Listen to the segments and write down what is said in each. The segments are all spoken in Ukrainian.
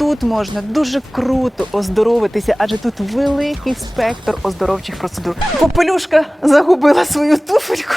тут можна дуже круто оздоровитися, адже тут великий спектр оздоровчих процедур. Попелюшка загубила свою туфельку.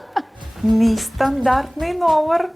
Мій стандартний номер.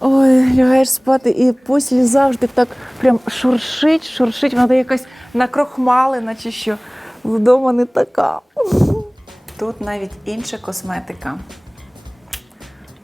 Ой, лягаєш спати, і постіль завжди так прям шуршить, шуршить. Вона якась накрохмалена чи що. Вдома не така. Тут навіть інша косметика.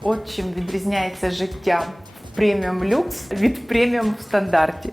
От чим відрізняється життя в преміум люкс від преміум в стандарті.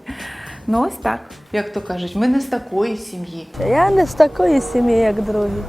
Ну, ось так, як то кажуть, ми не з такої сім'ї. Я не з такої сім'ї, як другі.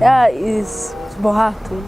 Я із з багатої.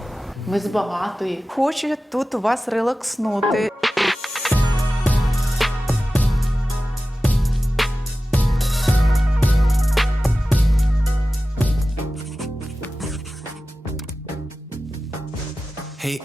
Ми з багатої. Хочу тут у вас релакснути.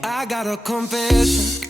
I got a confession.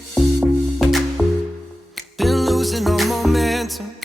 Been losing all momentum.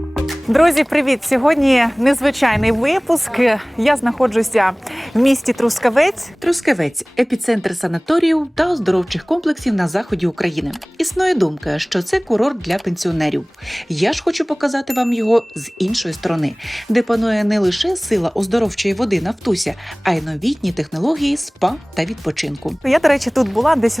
Друзі, привіт! Сьогодні незвичайний випуск. Я знаходжуся в місті Трускавець. Трускавець епіцентр санаторіїв та оздоровчих комплексів на заході України. Існує думка, що це курорт для пенсіонерів. Я ж хочу показати вам його з іншої сторони, де панує не лише сила оздоровчої води Нафтуся, а й новітні технології спа та відпочинку. Я, до речі, тут була десь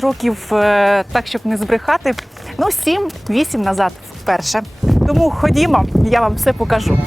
років е, так, щоб не збрехати. Ну, 7-8 назад вперше. Тому ходімо, я вам все покажу.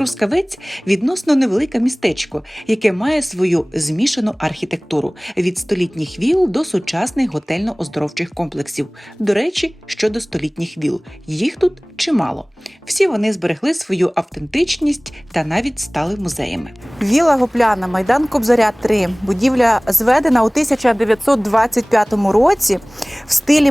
Трускавець відносно невелике містечко, яке має свою змішану архітектуру від столітніх віл до сучасних готельно-оздоровчих комплексів. До речі, щодо столітніх віл, їх тут чимало. Всі вони зберегли свою автентичність та навіть стали музеями. Віла Гопляна, Майдан Кобзаря 3. Будівля зведена у 1925 році в стилі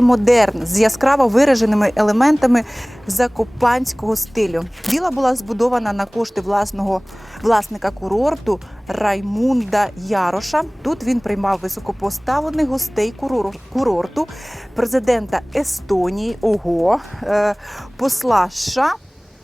модерн з яскраво вираженими елементами закопанського стилю. Віла була збудована на кошти власного власника курорту Раймунда Яроша. Тут він приймав високопоставлених гостей курор- курорту, президента Естонії, ого, е, посла США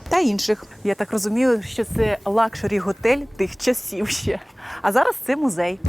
та інших. Я так розумію, що це лакшері готель тих часів ще. А зараз це музей.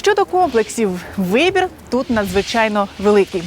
Щодо комплексів, вибір тут надзвичайно великий.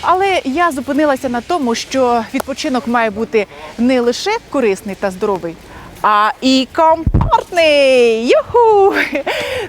Але я зупинилася на тому, що відпочинок має бути не лише корисний та здоровий, а і комфортний. Юху!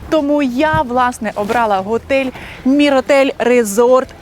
Тому я власне обрала готель Міротель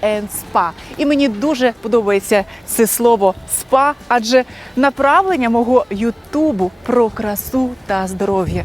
and Spa. І мені дуже подобається це слово спа, адже направлення мого Ютубу про красу та здоров'я.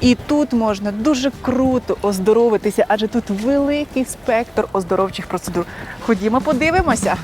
І тут можна дуже круто оздоровитися, адже тут великий спектр оздоровчих процедур. Ходімо, подивимося.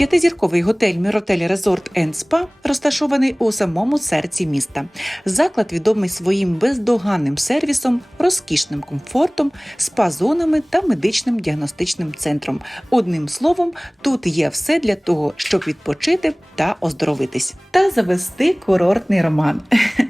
П'ятизірковий готель Міротель Резорт енд Спа розташований у самому серці міста. Заклад відомий своїм бездоганним сервісом, розкішним комфортом, спа-зонами та медичним діагностичним центром. Одним словом, тут є все для того, щоб відпочити та оздоровитись. Та завести курортний роман.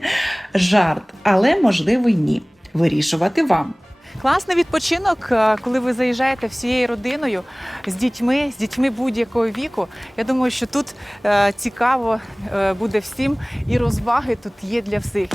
Жарт, але можливо ні. Вирішувати вам. Класний відпочинок, е, коли ви заїжджаєте всією родиною з дітьми, з дітьми будь-якого віку. Я думаю, що тут е, цікаво е, буде всім, і розваги тут є для всіх.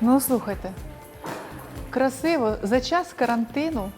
Ну, слухайте, красиво за час карантину.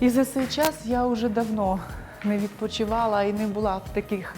І за цей час я вже давно не відпочивала і не була в таких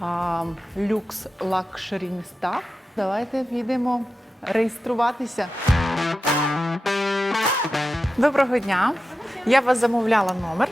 а, люкс лакшері містах. Давайте підемо реєструватися. Доброго дня. Я вас замовляла номер.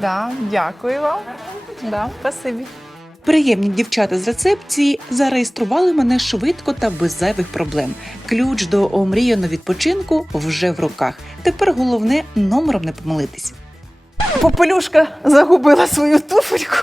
Да, дякую вам. Да, спасибі. Приємні дівчата з рецепції зареєстрували мене швидко та без зайвих проблем. Ключ до омріяного відпочинку вже в руках. Тепер головне номером не помилитись. Попелюшка загубила свою туфельку.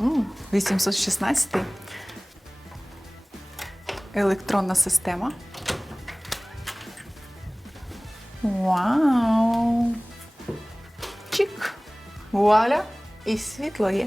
М, 816 електронна система. Вау! Чик! Вуаля! І світло є.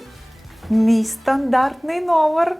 Мій стандартний номер.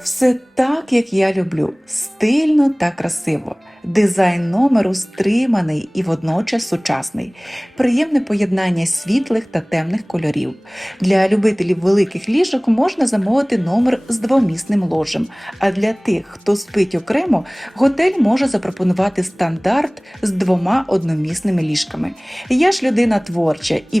Все так, як я люблю, стильно та красиво. Дизайн номеру стриманий і водночас сучасний, приємне поєднання світлих та темних кольорів. Для любителів великих ліжок можна замовити номер з двомісним ложем. А для тих, хто спить окремо, готель може запропонувати стандарт з двома одномісними ліжками. Я ж людина творча і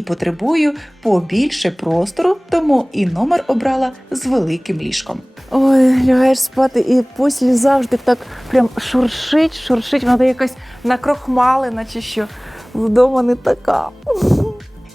потребую побільше простору, тому і номер обрала з великим ліжком. Ой, лягаєш спати, і постіль завжди так прям шуршить, шуршить. Вона якась накрохмалена чи що. Вдома не така.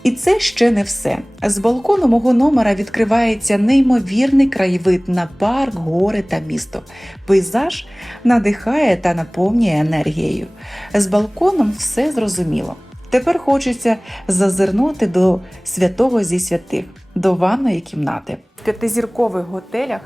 І це ще не все. З балкону мого номера відкривається неймовірний краєвид на парк, гори та місто. Пейзаж надихає та наповнює енергією. З балконом все зрозуміло. Тепер хочеться зазирнути до святого зі святих, до ванної кімнати. В п'ятизіркових готелях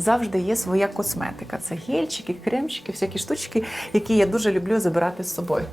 завжди є своя косметика. Це гельчики, кремчики, всякі штучки, які я дуже люблю забирати з собою.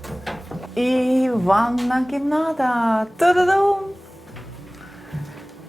І ванна кімната. Та-да-дам!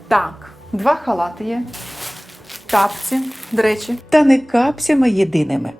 Так, два халати є. Тапці, до речі. Та не капцями єдиними.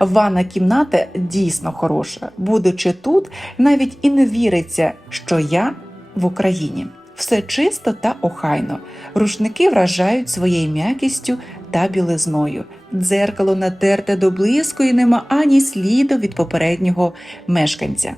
Ванна кімната дійсно хороша. Будучи тут, навіть і не віриться, що я в Україні. Все чисто та охайно. Рушники вражають своєю м'якістю та білизною. Дзеркало натерте до блиску і нема ані сліду від попереднього мешканця.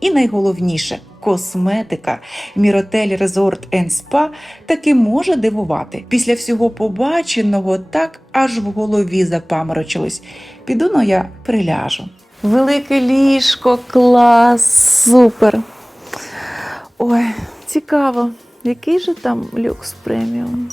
І найголовніше косметика. Міротель and Spa таки може дивувати. Після всього побаченого так аж в голові запаморочилось. Піду но я приляжу. Велике ліжко, клас, супер. Ой, цікаво, який же там люкс преміум?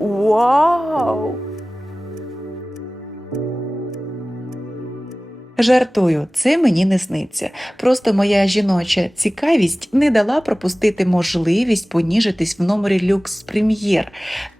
Вау! Жартую, це мені не сниться. Просто моя жіноча цікавість не дала пропустити можливість поніжитись в номері люкс прем'єр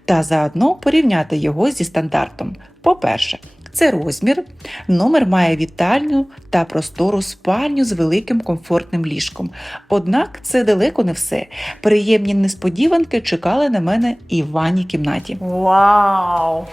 та заодно порівняти його зі стандартом. По-перше, це розмір. Номер має вітальню та простору спальню з великим комфортним ліжком. Однак це далеко не все. Приємні несподіванки чекали на мене і в ванній кімнаті. Вау!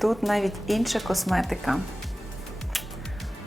Тут навіть інша косметика.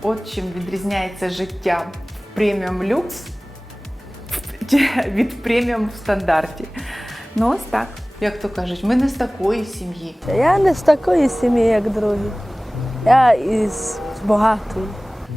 От чим відрізняється життя в преміум люкс від преміум в стандарті. Ну, ось так. Як то кажуть, ми не з такої сім'ї. Я не з такої сім'ї, як другі. Я із багатої.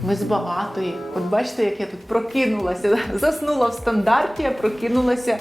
Ми з багатої. От бачите, як я тут прокинулася. Заснула в стандарті, а прокинулася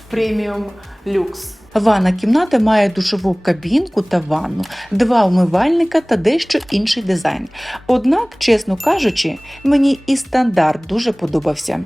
в преміум люкс. Ванна кімната має душову кабінку та ванну, два умивальника та дещо інший дизайн. Однак, чесно кажучи, мені і стандарт дуже подобався.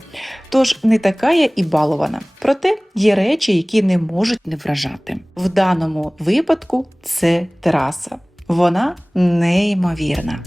Тож не така я і балована. Проте є речі, які не можуть не вражати. В даному випадку це тераса. Вона неймовірна.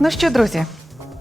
Ну що, друзі,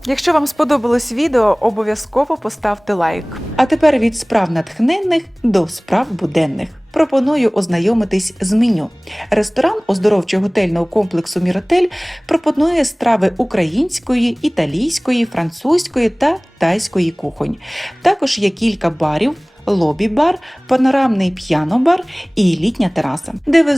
якщо вам сподобалось відео, обов'язково поставте лайк. А тепер від справ натхненних до справ буденних. Пропоную ознайомитись з меню. Ресторан оздоровчого готельного комплексу Міротель пропонує страви української, італійської, французької та тайської кухонь. Також є кілька барів. Лобі-бар, панорамний п'яно-бар і літня тераса, де ви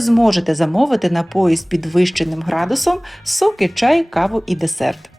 зможете замовити напої з підвищеним градусом, соки, чай, каву і десерт.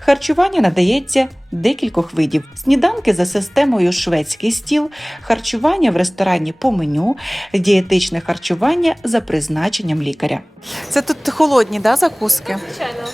Харчування надається декількох видів: сніданки за системою шведський стіл, харчування в ресторані по меню, дієтичне харчування за призначенням лікаря. Це тут холодні, да, закуски? Звичайно.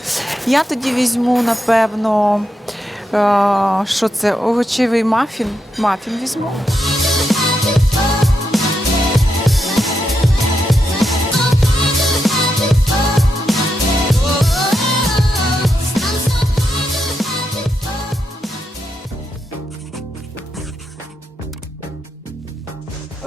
Я тоді візьму, напевно, е, що це? Овочевий мафін. Мафін візьму.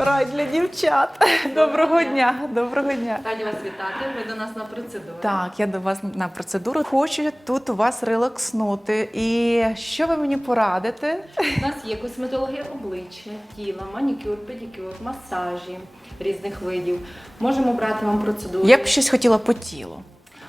Рай для дівчат. Доброго дня, доброго дня. Раді вас вітати. Ви до нас на процедуру. Так, я до вас на процедуру. Хочу тут у вас релакснути. І що ви мені порадите? У нас є косметологія обличчя, тіла, манікюр, педикюр, масажі різних видів. Можемо брати вам процедуру. Я б щось хотіла по тілу.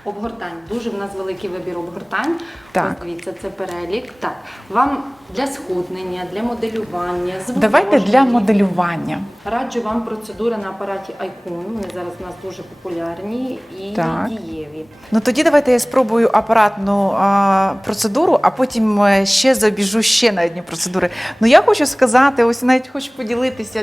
Обгортань. Дуже в нас великий вибір обгортань. Так. Ось дивіться, це перелік. Так, вам для схуднення, для моделювання, Давайте для зволоження. моделювання. Раджу вам процедури на апараті Айкун. Вони зараз у нас дуже популярні і Так. дієві. Ну тоді давайте я спробую апаратну а, процедуру, а потім е, ще забіжу ще на одні процедури. Ну я хочу сказати, ось навіть хочу поділитися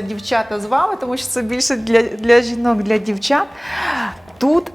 дівчата з вами, тому що це більше для, для жінок, для дівчат. Тут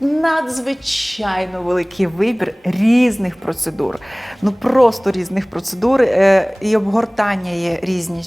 надзвичайно великий вибір різних процедур. Ну просто різних процедур. Е, І обгортання є різні.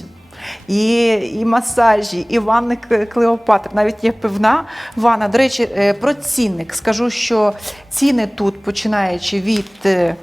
І, і масажі, і ванни Клеопатр. Навіть є пивна ванна. До речі, е, про цінник. Скажу, що ціни тут починаючи від, е,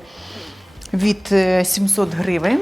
від е, 700 гривень.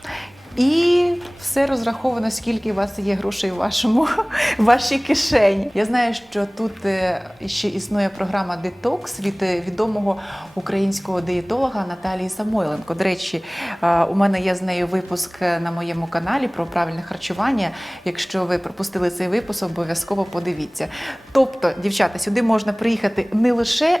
І все розраховано, скільки у вас є грошей в вашому в вашій кишені. Я знаю, що тут е, ще існує програма Детокс від е, відомого українського диєтолога Наталії Самойленко. До речі, е, у мене є з нею випуск на моєму каналі про правильне харчування. Якщо ви пропустили цей випуск, обов'язково подивіться. Тобто, дівчата, сюди можна приїхати не лише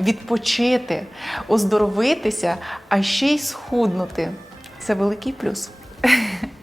відпочити, оздоровитися, а ще й схуднути. Це великий плюс.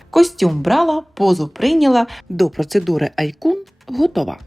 Костюм брала, позу прийняла, до процедури Айкун готова.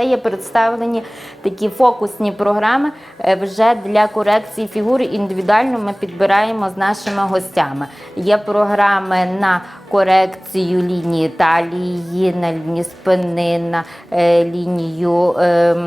Це є представлені такі фокусні програми е, вже для корекції фігури. Індивідуально ми підбираємо з нашими гостями. Є програми на корекцію лінії талії, на лінії спини, на е, лінію ем,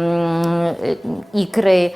е, ікри,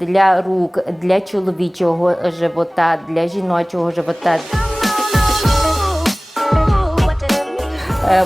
для рук, для чоловічого живота, для жіночого живота.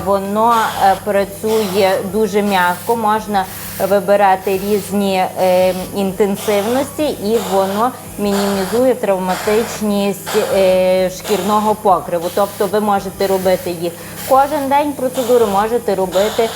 Воно е, працює дуже м'яко, можна вибирати різні е, інтенсивності, і воно мінімізує травматичність е, шкірного покриву. Тобто ви можете робити їх кожен день процедури, можете робити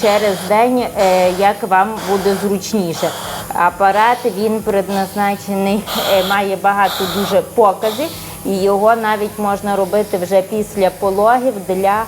через день, е, як вам буде зручніше. Апарат він предназначений, е, має багато дуже показів, і його навіть можна робити вже після пологів для е,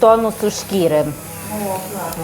тонусу шкіри.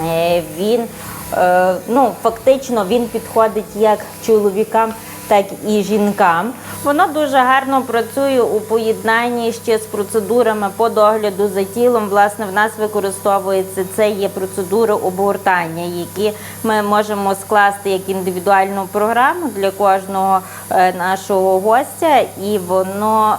Е, Він е, ну, фактично він підходить як чоловікам, так і жінкам. Воно дуже гарно працює у поєднанні ще з процедурами по догляду за тілом. Власне, в нас використовується це є процедури обгортання, які ми можемо скласти як індивідуальну програму для кожного е, нашого гостя, і воно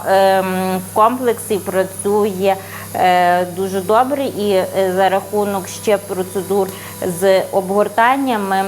ем, в комплексі працює дуже добре. І е, за рахунок ще процедур з обгортаннями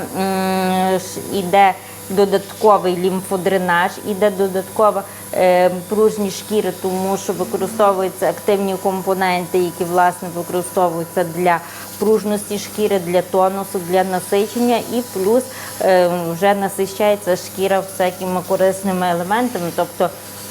іде додатковий лімфодренаж, іде додаткова е, пружність шкіри, тому що використовуються активні компоненти, які власне використовуються для пружності шкіри, для тонусу, для насичення, і плюс е, вже насичається шкіра всякими корисними елементами. Тобто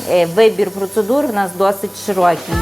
е, вибір процедур у нас досить широкий.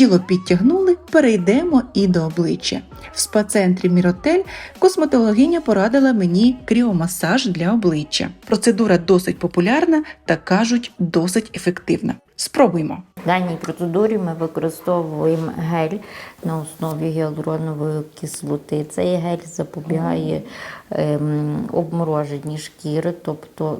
Тіло підтягнули, перейдемо і до обличчя. В спа-центрі Міротель косметологиня порадила мені кріомасаж для обличчя. Процедура досить популярна та кажуть досить ефективна. Спробуймо. В даній процедурі ми використовуємо гель на основі гіалуронової кислоти. Цей гель запобігає ем, обмороженні шкіри, тобто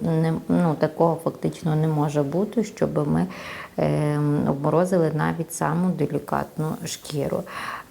не, ну, такого фактично не може бути, щоб ми ем, обморозили навіть саму делікатну шкіру.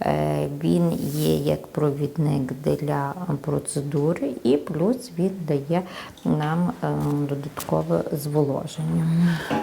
Е, він є як провідник для процедури, і плюс він дає нам ем, додаткове зволоження.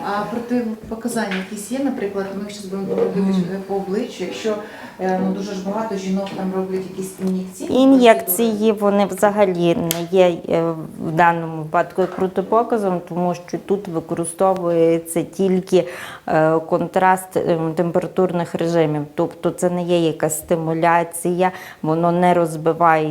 А протипоказання якісь є, наприклад, ми зараз будемо робити по обличчю, якщо е, ну, дуже ж багато жінок там роблять якісь ін'єкції. Ін'єкції вони взагалі не є е, в даному випадку протипоказом, тому що тут використовується тільки е, контраст температурних режимів. Тобто це не є якась стимуляція, воно не розбиває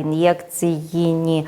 ін'єкції, ні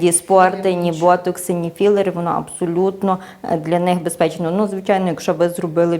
діспорти, ні ботокси, ні філери. Воно абсолютно для них безпечно. Ну, звичайно, якщо ви зробили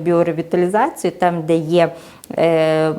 біоревіталізацію, там, де є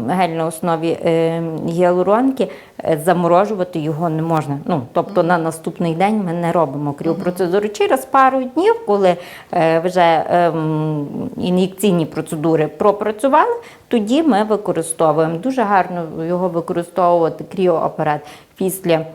гель на основі е, гіалуронки, е, заморожувати його не можна. Ну, тобто на наступний день ми не робимо кріопроцедуру. Через пару днів, коли е, вже ем, ін'єкційні процедури пропрацювали, тоді ми використовуємо. Дуже гарно його використовувати кріоапарат після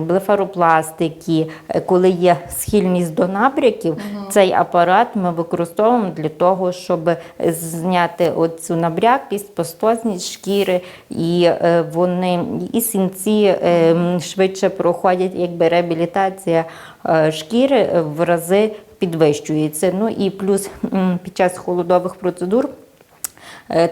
блефаропластики, е, коли є схильність до набряків. Цей апарат ми використовуємо для того, щоб зняти оцю набряклість, пастозність шкіри, і е, вони і сінці е, швидше проходять, якби реабілітація е, шкіри в рази підвищується. Ну і плюс під час холодових процедур.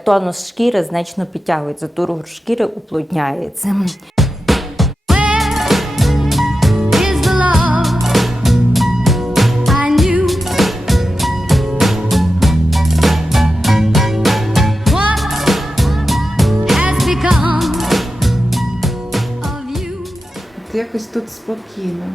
Тонус шкіри значно підтягується, тургор шкіри уплотняється. Якось тут спокійно.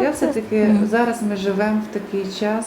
Я все-таки зараз ми живемо в такий час,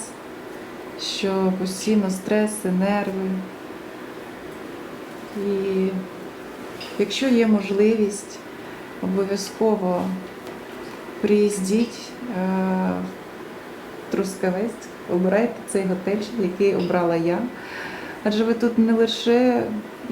що постійно стреси, нерви. І якщо є можливість, обов'язково приїздіть е, в Трускавець, обирайте цей готель, який обрала я. Адже ви тут не лише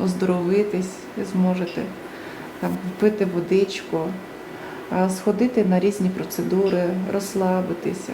оздоровитись зможете, там, пити водичку, сходити на різні процедури, розслабитися,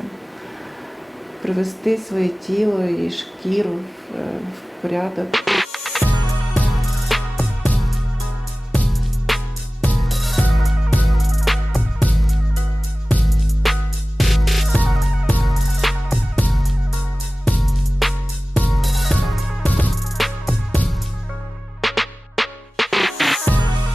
привести своє тіло і шкіру в, е,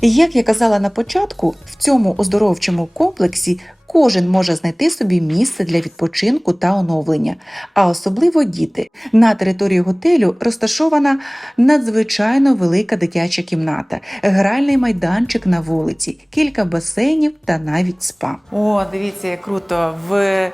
порядок. Як я казала на початку, в цьому оздоровчому комплексі кожен може знайти собі місце для відпочинку та оновлення, а особливо діти. На території готелю розташована надзвичайно велика дитяча кімната, гральний майданчик на вулиці, кілька басейнів та навіть спа. О, дивіться, як круто. В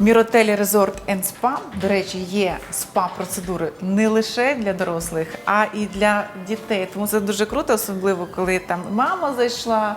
Міротелі Резорт and СПА, до речі, є спа-процедури не лише для дорослих, а і для дітей. Тому це дуже круто, особливо коли там мама зайшла.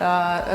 Е,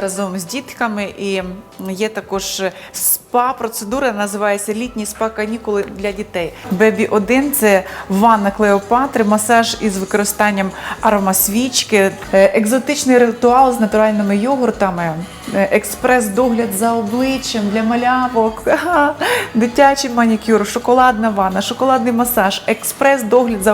Разом з дітками і є також спа-процедура, називається літні спа-канікули для дітей. Бебі 1 це ванна Клеопатри, масаж із використанням аромасвічки, е, екзотичний ритуал з натуральними йогуртами, е, експрес-догляд за обличчям для малявок, дитячий манікюр, шоколадна ванна, шоколадний масаж, експрес-догляд за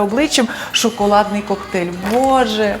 обличчям, шоколадний коктейль. Боже,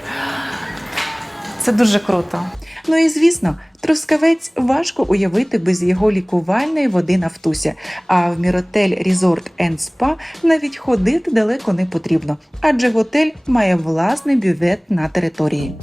це дуже круто. Ну і звісно, Трускавець важко уявити без його лікувальної води Нафтуся. А в Міротель Resort and Spa навіть ходити далеко не потрібно, адже готель має власний бювет на території.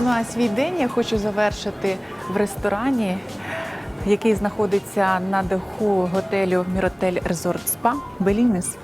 Ну а свій день я хочу завершити в ресторані, який знаходиться на даху готелю Міротель Резорт Спа Белінес.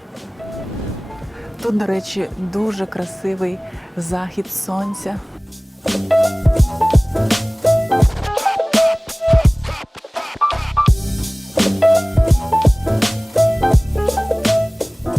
Тут, до речі, дуже красивий захід сонця.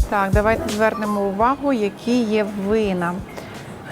Так, давайте звернемо увагу, які є вина.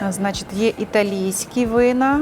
Значить, є італійські вина,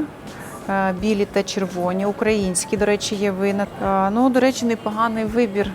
е, білі та червоні, українські, до речі, є вина. Е, Ну, до речі, непоганий вибір.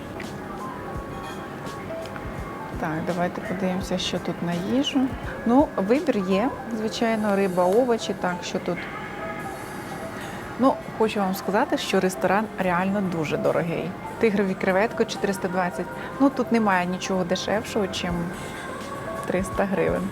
Так, давайте подивимося, що тут на їжу. Ну, вибір є, звичайно, риба, овочі, так, що тут. Ну, хочу вам сказати, що ресторан реально дуже дорогий. Тигрові креветки 420. Ну, тут немає нічого дешевшого, ніж 300 гривень.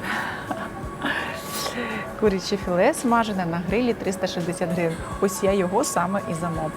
Куряче філе смажене на грилі 360 гривень. Ось я його саме і замовлю.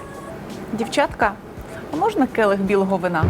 Дівчатка, а можна келих білого вина?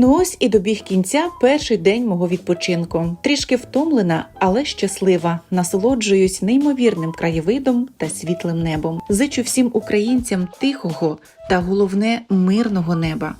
Ну ось і добіг кінця перший день мого відпочинку. Трішки втомлена, але щаслива. Насолоджуюсь неймовірним краєвидом та світлим небом. Зичу всім українцям тихого та головне мирного неба.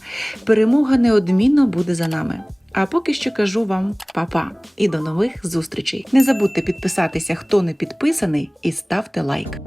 Перемога неодмінно буде за нами. А поки що кажу вам па-па і до нових зустрічей. Не забудьте підписатися, хто не підписаний, і ставте лайк.